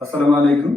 আসসালামু আলাইকুম।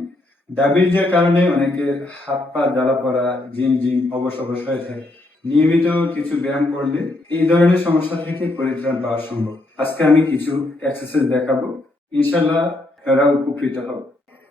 ডায়াবেটিসের কারণে অনেকের হাত পা জ্বালা পড়া, জিম জিম অবশ অবশ হয়ে থাকে নিয়মিত কিছু ব্যায়াম করলে এই ধরনের সমস্যা থেকে পরিত্রাণ পাওয়া সম্ভব। আজকে আমি কিছু এক্সারসাইজ দেখাবো। ইনশাল্লাহ এরা উপকৃত হবে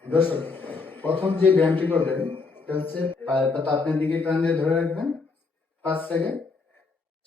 দর্শক, প্রথম যে ব্যায়ামটি করবেন সেটা হচ্ছে পায়ের পাতা আপনার দিকে টান দিয়ে ধরে রাখবেন। পাঁচ সেকেন্ড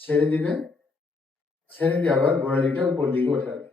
ছেড়ে দিবেন। ছেড়ে দিয়ে আবার গোড়ালিটা উপর দিকে ওঠাবেন।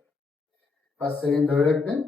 পাঁচ সেকেন্ড ধরে রাখবেন।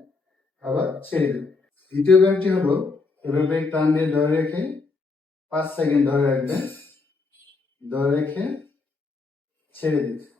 আবার ছেড়ে দিবেন দ্বিতীয় ব্যায়ামটি হলো, এভাবে টান দিয়ে ধরে রেখে পাঁচ সেকেন্ড ধরে রাখবেন। ধরে রেখে ছেড়ে দিবেন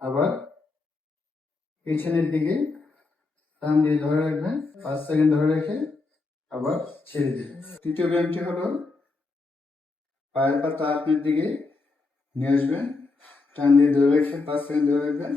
আবার পিছনের দিকে টান দিয়ে ধরে রাখবেন। পাঁচ সেকেন্ড ধরে রেখে আবার ছেড়ে দিবেন তৃতীয় ব্যায়ামটি হলো, পায়ের পাতা আপনার দিকে নিয়ে আসবেন। টান দিয়ে ধরে রেখে পাঁচ সেকেন্ড ধরে রাখবেন।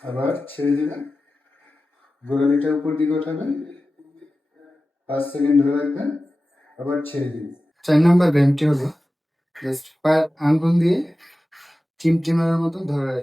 আবার ছেড়ে দিবেন। গোড়ালিটা উপর দিকে ওঠাবেন। পাঁচ সেকেন্ড ধরে রাখবেন আবার ছেড়ে দিবেন চার নম্বর ব্যায়ামটি হলো জাস্ট পায়ের আঙ্গুল দিয়ে টিমটিমার মতো ধরে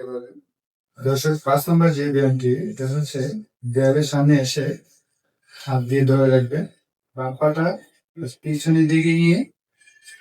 এভাবে দর্শক পাঁচ নম্বর যে ব্যায়ামটি এটা হচ্ছে দেয়ালের সামনে এসে হাত দিয়ে ধরে রাখবেন। বাম পাটা পিছনের দিকে নিয়ে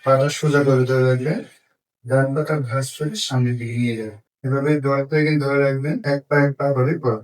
পাটা সোজা করে ধরে রাখবেন। ডান পাটা ঘাস করে সামনের দিকে নিয়ে যাবেন। এভাবে দশ সেকেন্ড ধরে রাখবেন এক পা এক পা করে করুন